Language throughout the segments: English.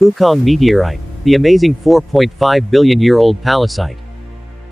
Fukang meteorite, the amazing 4.5 billion year old pallasite.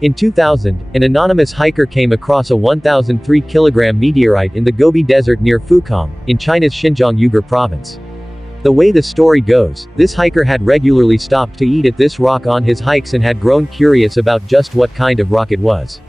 In 2000, an anonymous hiker came across a 1,003 kilogram meteorite in the Gobi Desert near Fukang, in China's Xinjiang Uyghur province. The way the story goes, this hiker had regularly stopped to eat at this rock on his hikes and had grown curious about just what kind of rock it was.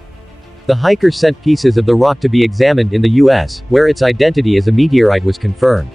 The hiker sent pieces of the rock to be examined in the US, where its identity as a meteorite was confirmed.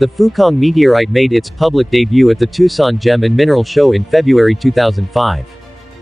The Fukang meteorite made its public debut at the Tucson Gem and Mineral Show in February 2005.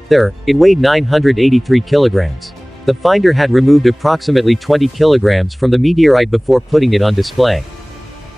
There, it weighed 983 kilograms. The finder had removed approximately 20 kilograms from the meteorite before putting it on display.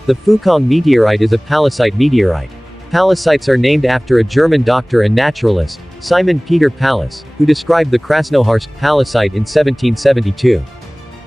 The Fukang meteorite is a pallasite meteorite. Pallasites are named after a German doctor and naturalist, Simon Peter Pallas, who described the Krasnoyarsk pallasite in 1772.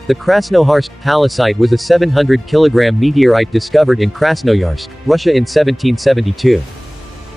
The Krasnoyarsk pallasite was a 700 kilogram meteorite discovered in Krasnoyarsk, Russia in 1772.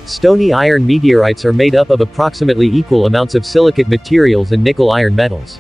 Stony iron meteorites are made up of approximately equal amounts of silicate materials and nickel-iron metals.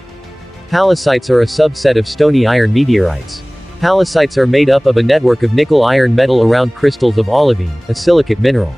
Pallasites are a subset of stony iron meteorites. Pallasites are made up of a network of nickel-iron metal around crystals of olivine, a silicate mineral.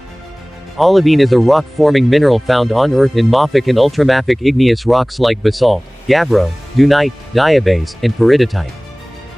Olivine is a rock-forming mineral found on Earth in mafic and ultramafic igneous rocks like basalt, gabbro, dunite, diabase, and peridotite.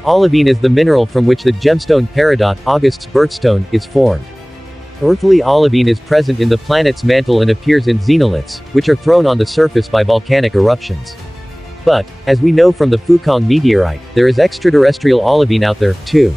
Olivine is the mineral from which the gemstone peridot, August's birthstone, is formed. Earthly olivine is present in the planet's mantle and appears in xenoliths, which are thrown on the surface by volcanic eruptions. But, as we know from the Fukang meteorite, there is extraterrestrial olivine out there, too.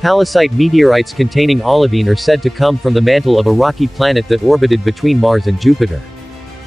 Pallasite meteorites containing olivine are said to come from the mantle of a rocky planet that orbited between Mars and Jupiter.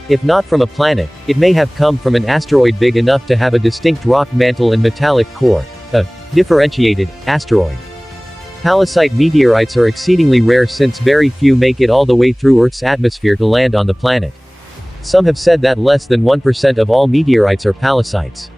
If not from a planet, it may have come from an asteroid big enough to have a distinct rock mantle and metallic core, a differentiated asteroid. Pallasite meteorites are exceedingly rare since very few make it all the way through Earth's atmosphere to land on the planet. Some have said that less than 1% of all meteorites are pallasites.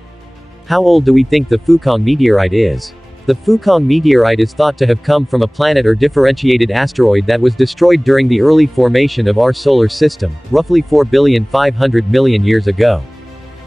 How old do we think the Fukang meteorite is? The Fukang meteorite is thought to have come from a planet or differentiated asteroid that was destroyed during the early formation of our solar system, roughly 4,500 million years ago.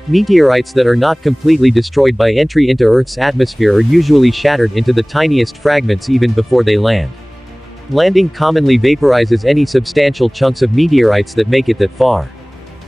Meteorites that are not completely destroyed by entry into Earth's atmosphere are usually shattered into the tiniest fragments even before they land. Landing commonly vaporizes any substantial chunks of meteorites that make it that far.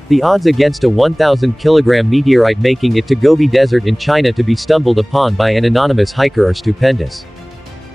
The odds against a 1,000 kilogram meteorite making it to Gobi Desert in China to be stumbled upon by an anonymous hiker are stupendous.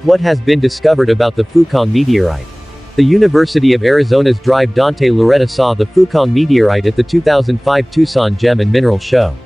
What has been discovered about the Fukang meteorite? The University of Arizona's Drive Dante Lauretta saw the Fukang meteorite at the 2005 Tucson Gem and Mineral Show.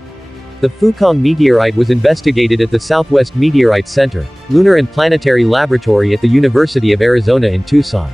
The Fukang meteorite was investigated at the Southwest Meteorite Center, Lunar and Planetary Laboratory at the University of Arizona in Tucson.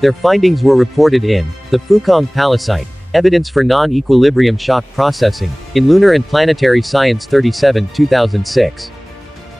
Their findings were reported in the Fukang Pallasite, Evidence for Non-Equilibrium Shock Processing, in Lunar and Planetary Science 37 2006.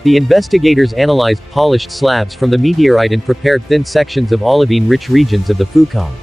The investigators analyzed polished slabs from the meteorite and prepared thin sections of olivine-rich regions of the Fukang.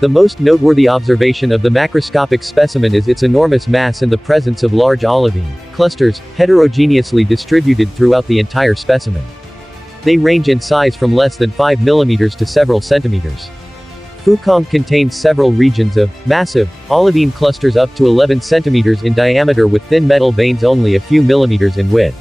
The most noteworthy observation of the macroscopic specimen is its enormous mass and the presence of large olivine clusters, heterogeneously distributed throughout the entire specimen. They range in size from less than 5 mm to several centimeters. Fukang contains several regions of massive olivine clusters up to 11 centimeters in diameter with thin metal veins only a few millimeters in width.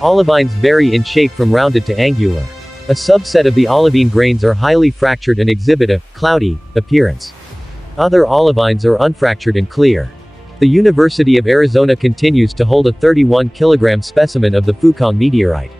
Olivines vary in shape from rounded to angular. A subset of the olivine grains are highly fractured and exhibit a cloudy appearance. Other olivines are unfractured and clear. The University of Arizona continues to hold a 31 kilogram specimen of the Fukang meteorite.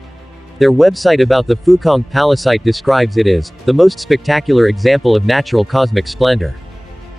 Their website about the Fukang pallasite describes it as the most spectacular example of natural cosmic splendor.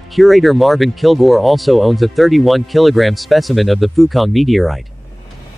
Curator Marvin Kilgore also owns a 31 kilogram specimen of the Fukang meteorite.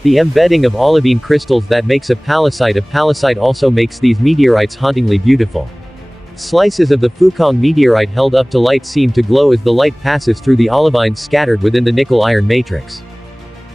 The embedding of olivine crystals that makes a pallasite a pallasite also makes these meteorites hauntingly beautiful. Slices of the Fukang meteorite held up to light seem to glow as the light passes through the olivines scattered within the nickel-iron matrix.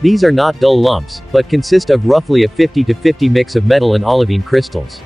These are not dull lumps, but consist of roughly a 50 to 50 mix of metal and olivine crystals.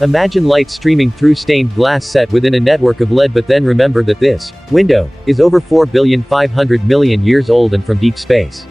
Imagine light streaming through stained glass set within a network of lead but then remember that this window is over 4,500 million years old and from deep space.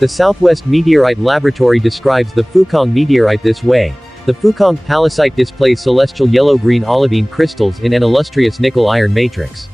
The Southwest Meteorite Laboratory describes the Fukang meteorite this way. The Fukang pallasite displays celestial yellow-green olivine crystals in an illustrious nickel-iron matrix.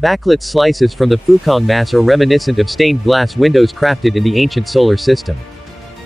Backlit slices from the Fukang mass are reminiscent of stained glass windows crafted in the ancient solar system.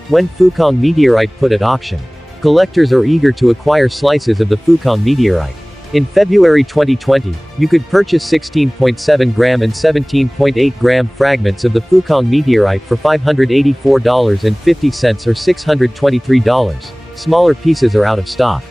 When Fukang meteorite put at auction. Collectors are eager to acquire slices of the Fukang meteorite. In February 2020, you could purchase 16.7 gram and 17.8 gram fragments of the Fukang meteorite for $584.50 or $623. Smaller pieces are out of stock.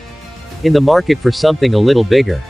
In the market for something a little bigger.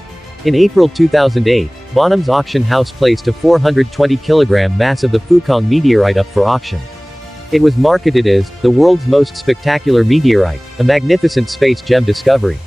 In April 2008, Bonhams Auction House placed a 420 kilogram mass of the Fukang meteorite up for auction. It was marketed as the world's most spectacular meteorite, a magnificent space gem discovery.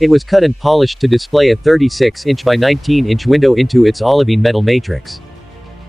It was cut and polished to display a 36-inch by 19-inch window into its olivine metal matrix.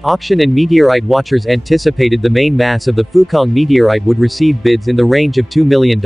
Auction and meteorite watchers anticipated the main mass of the Fukang meteorite would receive bids in the range of $2 million.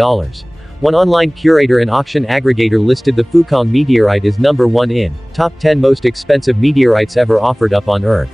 One online curator and auction aggregator listed the Fukang meteorite as number 1 in top 10 most expensive meteorites ever offered up on Earth.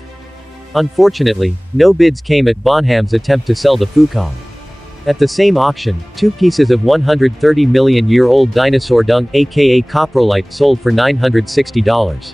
Unfortunately, no bids came at Bonham's attempt to sell the Fukang. At the same auction, two pieces of 130 million year old dinosaur dung, aka coprolite, sold for $960.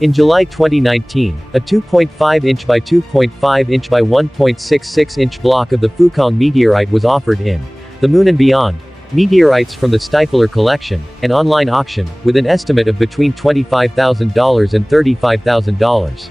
In July 2019, a 2.5 inch by 2.5 inch by 1.66 inch block of the Fukang meteorite was offered in The Moon and Beyond, Meteorites from the Stifler collection, an online auction, with an estimate of between $25,000 and $35,000.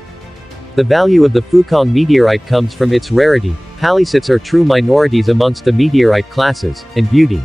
The value of the Fukang meteorite comes from its rarity, pallasites are true minorities amongst the meteorite classes, and beauty.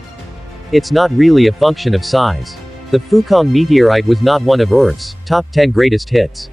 It's not really a function of size. The Fukang meteorite was not one of Earth's top 10 greatest hits.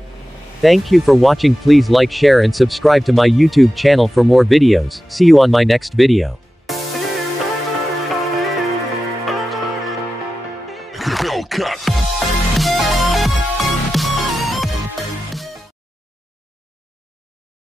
Thank you for watching please like share and subscribe to my YouTube channel for more videos, see you on my next video. Hellcat.